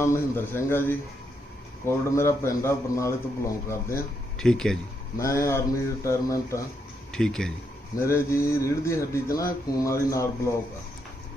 ਨਾਮ ਮਹਿੰਦਰ ਸਿੰਘ ਹੈ ਜੀ। ਕੋਲਡ ਮੇਰਾ ਪਿੰਡ ਆ ਬਰਨਾਲੇ ਤੋਂ ਬਿਲੋਂਗ ਕਰਦੇ ਆ। ਠੀਕ ਹੈ ਜੀ। ਮੈਂ ਆਰਮੀ ਰਿਟਾਇਰਮੈਂਟ ਆ। ਠੀਕ ਹੈ ਜੀ। ਮੇਰੇ ਜੀ ਰੀੜ ਦੀ ਹੱਡੀ 'ਚ ਨਾ ਖੂਨ ਵਾਲੀ ਨਾੜ ਬਲੌਕ ਆ।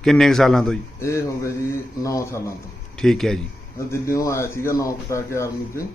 ਕਿੰਨੇ ਕੁ ਸਾਲਾਂ ਤੋਂ ਜੀ? ਇਹ ਹੋ ਗਏ ਜੀ 9 ਸਾਲਾਂ ਤੋਂ। ਠੀਕ ਹੈ ਜੀ। ਮੈਂ ਦਿੱਲੀੋਂ ਆਇਆ ਸੀਗਾ ਨੌ ਕਟਾ ਕੇ ਆਰਮੀ 'ਚ।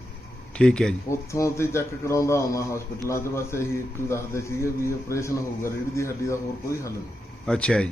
ਠੀਕ ਹੈ ਜੀ। ਉੱਥੋਂ ਤੇ ਚੈੱਕ ਕਰਾਉਂਦਾ ਆਉਣਾ ਹਸਪੀਟਲਾਂ 'ਚ ਬਸ ਇਹੀ ਇੱਕ ਦੱਸਦੇ ਸੀਗੇ ਵੀ ਆਪਰੇਸ਼ਨ ਹੋਊਗਾ ਰੀੜ ਦੀ ਹੱਡੀ ਦਾ ਹੋਰ ਕੋਈ ਹੱਲ ਨਹੀਂ। ਅੱਛਾ ਜੀ।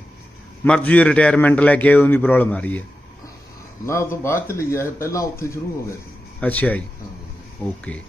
ਮਰ ਤੁਸੀਂ ਰਿਟਾਇਰਮੈਂਟ ਲੈ ਕੇ ਉਹਦੀ ਪ੍ਰੋਬਲਮ ਆ ਰਹੀ ਹੈ। ਨਾ ਉਹ ਤੋਂ ਬਾਅਦ ਚ ਲਿਆ ਇਹ ਪਹਿਲਾਂ ਉੱਥੇ ਸ਼ੁਰੂ ਹੋ ਗਿਆ ਸੀ। ਅੱਛਾ ਜੀ। ਹਾਂ। ਓਕੇ।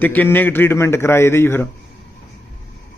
ਤੇ ਕਿੰਨੇ ਕੁ ਟ੍ਰੀਟਮੈਂਟ ਕਰਾਏ ਇਹਦੇ ਜੀ ਫਿਰ?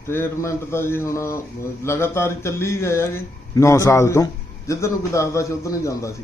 ਟ੍ਰੀਟਮੈਂਟ ਤਾਂ ਜੀ ਹੁਣ ਲਗਾਤਾਰ ਹੀ ਚੱਲੀ ਗਏ ਹੈਗੇ। 9 ਜਿੱਧਰ ਸਾਲ ਨੂੰ ਤੋਂ। ਜਿੱਧਰ ਨੂੰ ਕੋਈ ਦੱਸਦਾ ਸੀ ਉਧਰ ਨਹੀਂ ਜਾਂਦਾ ਸੀ।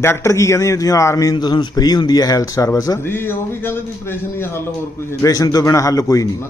ਡਾਕਟਰ ਕੀ ਕਹਿੰਦੇ ਜੀ ਤੁਸੀਂ ਆਰਮੀ ਨੂੰ ਤੁਹਾਨੂੰ ਫ੍ਰੀ ਹੁੰਦੀ ਹੈ ਹੈਲਥ ਸਰਵਿਸ ਫਰੀ ਉਹ ਵੀ ਕਹਿੰਦੇ ਵੀ ਆਪਰੇਸ਼ਨ ਹੀ ਆ, ਹੱਲ ਹੋਰ ਕੋਈ ਹੈ ਨਹੀਂ। ਆਪਰੇਸ਼ਨ ਤੋਂ ਬਿਨਾ ਹੱਲ ਕੋਈ ਨਹੀਂ। ਨਾ।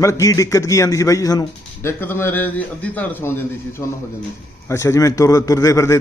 ਮਤਲਬ ਕੀ ਦਿੱਕਤ ਕੀ ਆਂਦੀ ਸੀ ਬਾਈ ਜੀ ਤੁਹਾਨੂੰ? ਦਿੱਕਤ ਮੇਰੇ ਜੀ ਅੱਧੀ ਧੜ ਸੌਂ ਜਾਂਦੀ ਸੀ ਸੁੰਨ ਹੋ ਜਾਂਦੀ ਸੀ। ਅੱਛਾ ਜਿਵੇਂ ਤੁਰ ਤੁਰਦੇ ਫਿਰਦੇ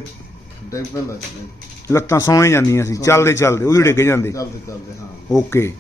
ਪੈਂਦਾ ਸੀ ਲੱਤਾਂ ਸੌਂ ਜਾਂਦੀਆਂ ਸੀ ਚੱਲਦੇ ਚੱਲਦੇ ਉਹਦੀ ਡਿੱਗ ਜਾਂਦੇ। ਚੱਲਦੇ ਚੱਲਦੇ ਹਾਂ। ਓਕੇ।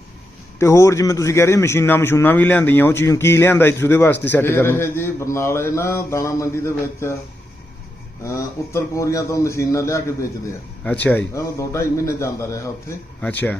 ਤੇ ਹੋਰ ਜਿਵੇਂ ਤੁਸੀਂ ਕਹਿ ਰਹੇ ਮਸ਼ੀਨਾਂ ਮਸ਼ੂਨਾਂ ਵੀ ਲਿਆਂਦੀਆਂ ਉਹ ਚੀਜ਼ ਕੀ ਲਿਆਂਦਾ ਜੀ ਤੁਸੀਂ ਉਹਦੇ ਵਾਸਤੇ ਸੈੱਟ ਕਰਨ ਇਹ ਜੀ ਬਰਨਾਲੇ ਨਾ ਦਾਣਾ ਮੰਡੀ ਦੇ ਵਿੱਚ ਅਹ, ਉੱਤਰ ਕੋਰੀਆ ਤੋਂ ਮਸ਼ੀਨਾਂ ਲਿਆ ਕੇ ਵੇਚਦੇ ਆ। ਅੱਛਾ ਜੀ। ਮੈਂ ਦੋ ਢਾਈ ਮਹੀਨੇ ਜਾਂਦਾ ਰਿਹਾ ਉੱਥੇ। ਅੱਛਾ।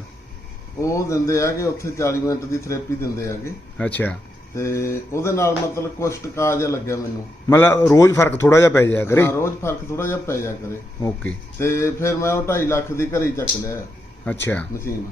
ਉਹ ਦਿੰਦੇ ਆ ਕਿ ਉੱਥੇ 40 ਮਿੰਟ ਦੀ ਥੈਰੇਪੀ ਦਿੰਦੇ ਆਗੇ ਅੱਛਾ। ਤੇ ਉਹਦੇ ਨਾਲ ਮਤਲਬ ਕੁਛ ਟਕਾ ਜਿਹਾ ਲੱਗਿਆ ਮੈਨੂੰ। ਮਤਲਬ ਰੋਜ਼ ਫ਼ਰਕ ਥੋੜਾ ਜਿਹਾ ਪੈ ਜਾਇਆ ਕਰੇ? ਹਾਂ, ਰੋਜ਼ ਫ਼ਰਕ ਥੋੜਾ ਜਿਹਾ ਪੈ ਜਾ ਕਰੇ। ਓਕੇ। ਤੇ ਫਿਰ ਮੈਂ ਉਹ 2.5 ਲੱਖ ਦੀ ਘਰੇ ਹੀ ਚੱਕ ਲਿਆ। ਅੱਛਾ। ਮਸ਼ੀਨ।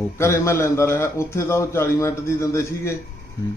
ਓਕੇ। ਘਰੇ ਮੈਂ ਲੈਂਦਾ ਰਿਹਾ। ਉੱਥੇ ਤਾਂ ਉਹ 40 ਮਿੰਟ ਦੀ ਦਿੰਦੇ ਸੀਗੇ। ਹੂੰ।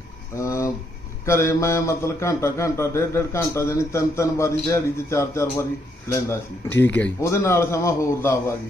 ਘਰੇ ਮੈਂ ਮਤਲਬ ਘੰਟਾ ਘੰਟਾ ਡੇਢ ਡੇਢ ਘੰਟਾ ਜਾਨੀ ਤਿੰਨ ਤਿੰਨ ਵਾਰੀ ਦਿਹਾੜੀ 'ਚ ਚਾਰ ਚਾਰ ਵਾਰੀ ਲੈਂਦਾ ਸੀ। ਠੀਕ ਹੈ ਜੀ। ਉਹਦੇ ਨਾਲ ਸਮਾਂ ਹੋਰ ਦਾਵ ਆ ਗਈ।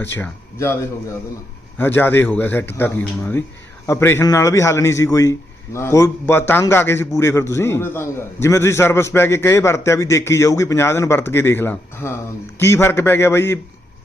ਅੱਛਾ। ਜਿਆਦੇ ਹੋ ਗਿਆ ਉਹਦੇ ਨਾਲ। ਹਾਂ ਜਿਆਦੇ ਹੋ ਗਿਆ ਸੈੱਟ ਤੱਕ ਹੀ। ਹੋਣਾ ਵੀ ਆਪਰੇਸ਼ਨ ਨਾਲ ਵੀ ਹੱਲ ਨਹੀਂ ਸੀ ਕੋਈ। ਨਾ। ਕੋਈ ਬ- ਤੰਗ ਆ ਗਏ ਸੀ ਪੂਰੇ ਫਿਰ ਤੁਸੀਂ? ਪੂਰੇ ਤੰਗ ਆ ਗਏ। ਜਿਵੇਂ ਤੁਸੀਂ ਸਰਵਿਸ ਪੈ ਕੇ ਕਹੇ ਵਰਤਿਆ ਵੀ ਦੇਖੀ ਜਾਊਗੀ 50 ਦਿਨ ਵਰਤ ਕੇ ਦੇਖ ਲਾਂ। ਹਾਂ। ਕੀ ਫ਼ਰਕ ਪੈ ਗਿਆ ਬਾਈ? ਜੀ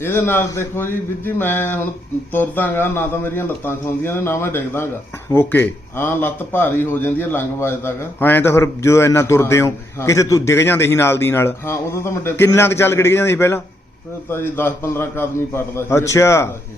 ਇਹਦੇ ਨਾਲ ਦੇਖੋ ਜੀ ਵੀਰ ਜੀ ਮੈਂ ਹੁਣ ਤੁਰਦਾਗਾ ਨਾ ਤਾਂ ਮੇਰੀਆਂ ਲੱਤਾਂ ਖਾਉਂਦੀਆਂ ਨੇ ਨਾ ਮੈਂ ਡਿੱਗਦਾਗਾ। ਓਕੇ। ਹਾਂ ਲੱਤ ਭਾਰੀ ਹੋ ਜਾਂਦੀ ਹੈ ਲੰਗ ਵੱਜਦਾਗਾ ਐਂ ਤਾਂ ਫਿਰ ਜਦੋਂ ਇੰਨਾ ਤੁਰਦੇ ਹੋ ਹਾਂ। ਕਿਤੇ ਤੂੰ ਡਿੱਗ ਜਾਂਦੇ ਸੀ ਨਾਲ ਦੀ ਨਾਲ। ਹਾਂ ਉਦੋਂ ਤਾਂ ਮੈਂ ਡਿੱਗ ਕਿੰਨਾ ਕੁ ਚੱਲ ਕੇ ਡਿੱਗ ਜਾਂਦੇ ਸੀ ਪਹਿਲਾਂ? ਫਿਰ ਤਾਂ ਜੀ 10 15 ਕਦਮੀ ਪੜਦਾ ਸੀ। ਅੱਛਾ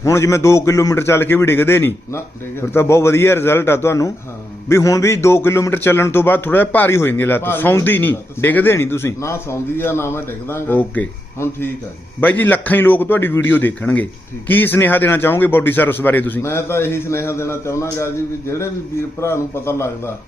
ਹੁਣ ਜਿਵੇਂ 2 ਕਿਲੋਮੀਟਰ ਚੱਲ ਕੇ ਵੀ ਡਿੱਗਦੇ ਨਹੀਂ। ਨਾ ਡਿੱਗ ਫਿਰ ਤਾਂ ਬਹੁਤ ਵਧੀਆ ਰਿਜ਼ਲਟ ਆ ਤੁਹਾਨੂੰ। ਹਾਂ। ਵੀ ਹੁਣ ਵੀ 2 ਕਿਲੋਮੀਟਰ ਚੱਲਣ ਤੋਂ ਬਾਅਦ ਥੋੜਾ ਜਿਹਾ ਭਾਰੀ ਹੋ ਜਾਂਦੀ ਹੈ ਲੱਤ। ਭਾਰੀ ਸੌਂਦੀ ਨਹੀਂ। ਡਿੱਗਦੇ ਨਹੀਂ ਤੁਸੀਂ। ਨਾ ਸੌਂਦੀ ਆ ਨਾ ਮੈਂ ਡਿੱਗਦਾਗਾ। ਓਕੇ ਹੁਣ ਠੀਕ ਆ ਜੀ। ਬਾਈ ਜੀ ਲੱਖਾਂ ਹੀ ਲੋਕ ਤੁਹਾਡੀ ਵੀਡੀਓ ਦੇਖਣਗੇ। ਕੀ ਸੁਨੇਹਾ ਦੇਣਾ ਚਾਹੋਗੇ ਬੋਡੀ ਸਰਵਿਸ ਬਾਰੇ ਤੁਸੀਂ? ਮੈਂ ਤਾਂ ਇਹੀ ਸੁਨੇਹਾ ਦੇਣਾ ਚਾਹੁੰਦਾਗਾ ਜੀ ਵੀ ਜਿਹੜੇ ਵੀ ਵੀਰ ਭਰਾ ਨੂੰ ਪਤਾ ਲੱਗਦਾ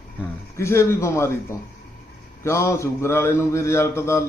ਕਿਸੇ ਵੀ ਬਿਮਾਰੀ ਤੋਂ ਕਿਉਂ? ਸ਼ੂਗਰ ਵਾਲੇ ਨੂੰ ਵੀ ਰਿਜ਼ਲਟ ਦਾ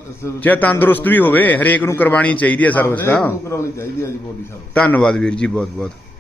ਚਾਹੇ ਤੰਦਰੁਸਤ ਵੀ ਹੋਵੇ ਹਰੇਕ ਨੂੰ ਕਰਵਾਉਣੀ ਚਾਹੀਦੀ ਹੈ ਸਰਵਿਸ ਹਰੇਕ ਦਾ ਨੂੰ ਕਰਾਉਣੀ ਚਾਹੀਦੀ ਹੈ ਜੀ ਬੋਡੀ ਸਰਵਿਸ ਧੰਨਵਾਦ ਵੀਰ ਜੀ ਬਹੁਤ ਬਹੁਤ